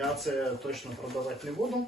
Я це точно продавати не буду.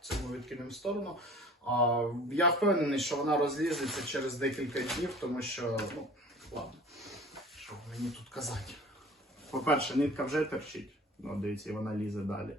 Це ми відкинемо в сторону. А, я впевнений, що вона розлізеться через декілька днів, тому що, ну, ладно, що мені тут казати. По-перше, нитка вже терчить. Ну, дивіться, вона лізе далі.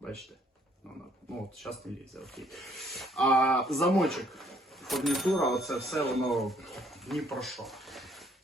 Бачите? Ну, ну от зараз не лізе, окей. А замочок, фурнітура, оце все воно ні про що.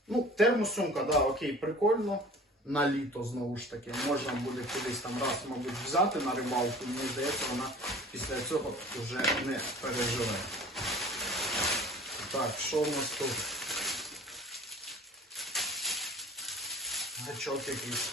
Ну, термосумка, да, окей, прикольно. На літо знову ж таки. Можна буде кудись там раз, мабуть, взяти на рибалку. Мені здається, вона після цього вже не переживе. Так, що у нас тут? Гачок якийсь.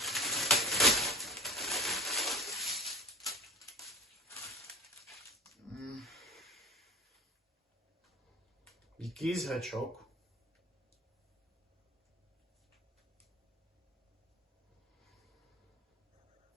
Якийсь гачок.